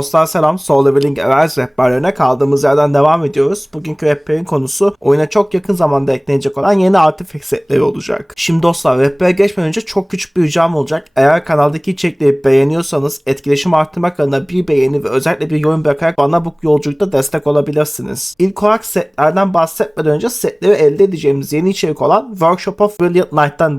Dostlar selam. Soul Leveling Arise rehberlerine kaldığımız yerden devam ediyoruz. Bugünkü rehberin konusu oyuna çok yakın zamanda eklenecek olan yeni artifact setleri olacak. Şimdi dostlar rehbere geçmeden önce çok küçük bir ricam olacak. Eğer kanaldaki içerikleri beğeniyorsanız etkileşim arttırmak adına bir beğeni ve özellikle bir yorum bırakarak bana bu yolculukta destek olabilirsiniz. İlk olarak setlerden bahsetmeden önce setleri elde edeceğimiz yeni içerik olan Workshop of Brilliant Night'tan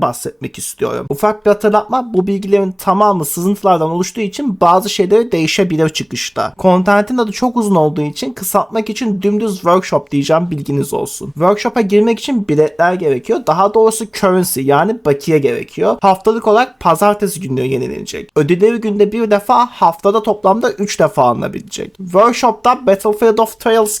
bahsetmek istiyorum. Ufak bir hatırlatma bu bilgilerin tamamı sızıntılardan oluştuğu için bazı şeyleri değişebilir çıkışta. Kontentin adı çok uzun olduğu için kısaltmak için dümdüz workshop diyeceğim bilginiz olsun. Workshop'a girmek için biletler gerekiyor. Daha doğrusu currency yani bakiye gerekiyor. Haftalık olarak pazartesi günleri yenilenecek. Ödülleri günde bir defa haftada toplamda 3 defa alınabilecek. Workshop'ta Battlefield of Trails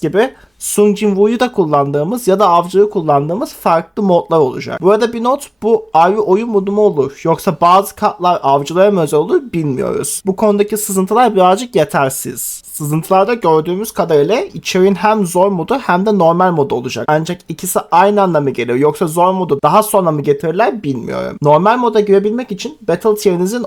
gibi Sun Jin da kullandığımız ya da avcıyı kullandığımız farklı modlar olacak. Burada bir not bu ayrı oyun modu mu olur yoksa bazı kartlar avcılara mı özel olur bilmiyoruz. Bu konudaki sızıntılar birazcık yetersiz. Sızıntılarda gördüğümüz kadarıyla içeriğin hem zor modu hem de normal modu olacak. Ancak ikisi aynı anda mı geliyor yoksa zor modu daha sonra mı getirirler bilmiyorum. Normal moda girebilmek için Battle Tier'inizin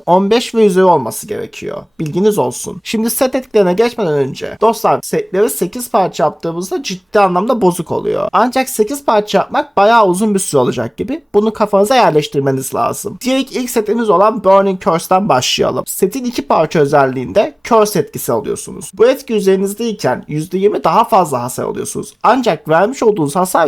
15 ve üzeri olması gerekiyor. Bilginiz olsun. Şimdi set etkilerine geçmeden önce dostlar setleri 8 parça yaptığımızda ciddi anlamda bozuk oluyor. Ancak 8 parça yapmak bayağı uzun bir süre olacak gibi. Bunu kafanıza yerleştirmeniz lazım. Diğer ilk setimiz olan Burning Curse'den başlayalım. Setin iki parça özelliğinde Curse etkisi alıyorsunuz. Bu etki üzerinizdeyken %20 daha fazla hasar alıyorsunuz. Ancak vermiş olduğunuz hasar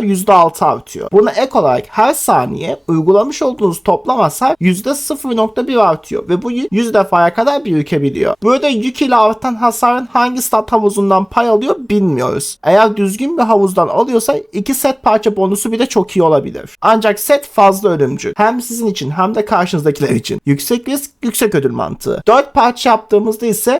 %6 artıyor. Buna ek olarak her saniye uygulamış olduğunuz toplam hasar %0.1 artıyor ve bu 100 defaya kadar birikebiliyor. Burada yük ile artan hasarın hangi stat havuzundan pay alıyor bilmiyoruz. Eğer düzgün bir havuzdan alıyorsa iki set parça bonusu bile çok iyi olabilir. Ancak set fazla ölümcül. Hem sizin için hem de karşınızdakiler için. Yüksek risk, yüksek ödül mantığı. 4 parça yaptığımızda ise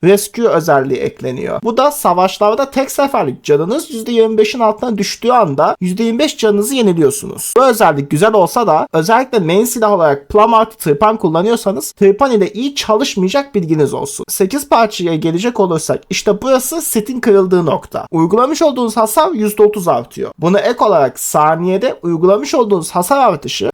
rescue özelliği ekleniyor. Bu da savaşlarda tek seferlik canınız %25'in altına düştüğü anda %25 canınızı yeniliyorsunuz. Bu özellik güzel olsa da özellikle main silah olarak Plum artı tırpan kullanıyorsanız tırpan ile iyi çalışmayacak bilginiz olsun. 8 parçaya gelecek olursak işte burası setin kırıldığı nokta. Uygulamış olduğunuz hasar %30 artıyor. Buna ek olarak saniyede uygulamış olduğunuz hasar artışı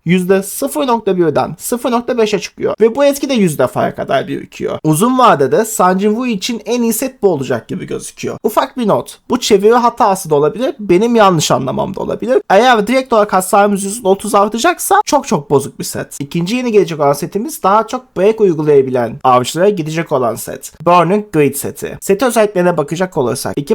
%0.1'den 0.5'e çıkıyor. Ve bu etki de 100 defaya kadar birikiyor. Uzun vadede Sanjin Woo için en iyi set bu olacak gibi gözüküyor. Ufak bir not. Bu çeviri hatası da olabilir. Benim yanlış anlamam da olabilir. Eğer direkt olarak hasarımız %30 artacaksa çok çok bozuk bir set. İkinci yeni gelecek olan setimiz daha çok break uygulayabilen avcılara gidecek olan set. Burning Grid seti. Set özelliklerine bakacak olursak iki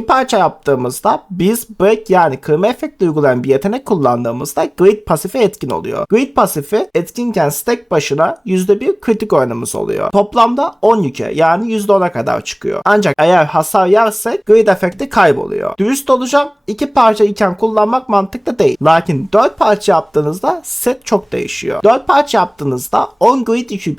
parça yaptığımızda biz break yani kırma efekti uygulayan bir yetenek kullandığımızda Grid pasifi etkin oluyor. Grid pasifi etkinken stack başına %1 kritik oranımız oluyor. Toplamda 10 yüke yani %10'a kadar çıkıyor. Ancak eğer hasar yersek grid efekti kayboluyor. Dürüst olacağım iki parça iken kullanmak mantıklı değil. Lakin 4 parça yaptığınızda set çok değişiyor. 4 parça yaptığınızda 10 grid yükü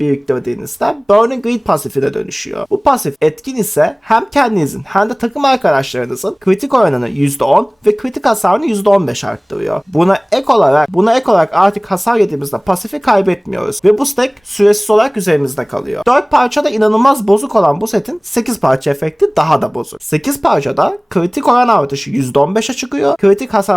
biriktirdiğinizde Burning Grid pasifine dönüşüyor. Bu pasif etkin ise hem kendinizin hem de takım arkadaşlarınızın kritik oranını %10 ve kritik hasarını %15 arttırıyor. Buna ek olarak buna ek olarak artık hasar yediğimizde pasifi kaybetmiyoruz ve bu stack süresiz olarak üzerimizde kalıyor. 4 parçada inanılmaz bozuk olan bu setin 8 parça efekti daha da bozuk. 8 parçada kritik oran artışı %15'e çıkıyor, kritik hasar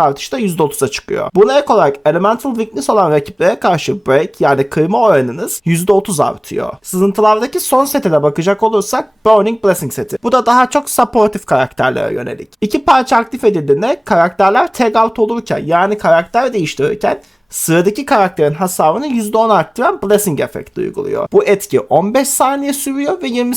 artışı da %30'a çıkıyor. Buna ek olarak elemental weakness olan rakiplere karşı break yani kırma oranınız %30 artıyor. Sızıntılardaki son sete de bakacak olursak Burning Blessing seti. Bu da daha çok supportif karakterlere yönelik. İki parça aktif edildiğinde karakterler tag out olurken yani karakter değiştirirken sıradaki karakterin hasarını %10 arttıran Blessing efekti uyguluyor. Bu etki 15 saniye sürüyor ve 20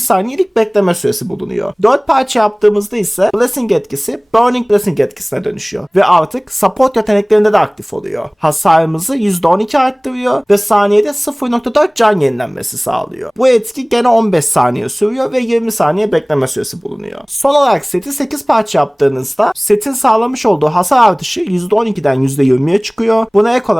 saniyelik bekleme süresi bulunuyor. 4 parça yaptığımızda ise Blessing etkisi Burning Blessing etkisine dönüşüyor ve artık support yeteneklerinde de aktif oluyor. Hasarımızı %12 arttırıyor ve saniyede 0.4 can yenilenmesi sağlıyor. Bu etki gene 15 saniye sürüyor ve 20 saniye bekleme süresi bulunuyor. Son olarak seti 8 parça yaptığınızda setin sağlamış olduğu hasar artışı %12'den %20'ye çıkıyor. Buna ek olarak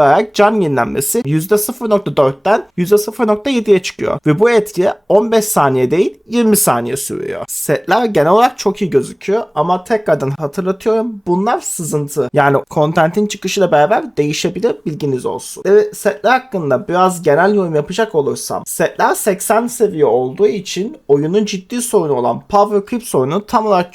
olarak can yenilenmesi %0.4'ten %0.7'ye çıkıyor. Ve bu etki 15 saniye değil 20 saniye sürüyor. Setler genel olarak çok iyi gözüküyor ama tekrardan hatırlatıyorum bunlar sızıntı. Yani kontentin çıkışıyla beraber değişebilir bilginiz olsun. Ve setler hakkında biraz genel yorum yapacak olursam setler 80 seviye olduğu için oyunun ciddi sorunu olan Power Creep sorunu tam olarak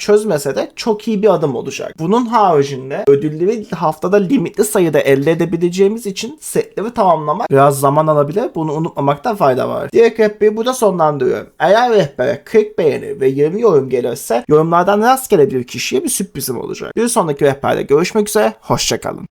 çözmese de çok iyi bir adım olacak. Bunun haricinde ödülleri haftada limitli sayıda elde edebileceğimiz geçtiğimiz için setleri tamamlamak biraz zaman alabilir. Bunu unutmamakta fayda var. Direkt rehberi burada sonlandırıyorum. Eğer rehbere 40 beğeni ve 20 yorum gelirse yorumlardan rastgele bir kişiye bir sürprizim olacak. Bir sonraki rehberde görüşmek üzere. Hoşçakalın.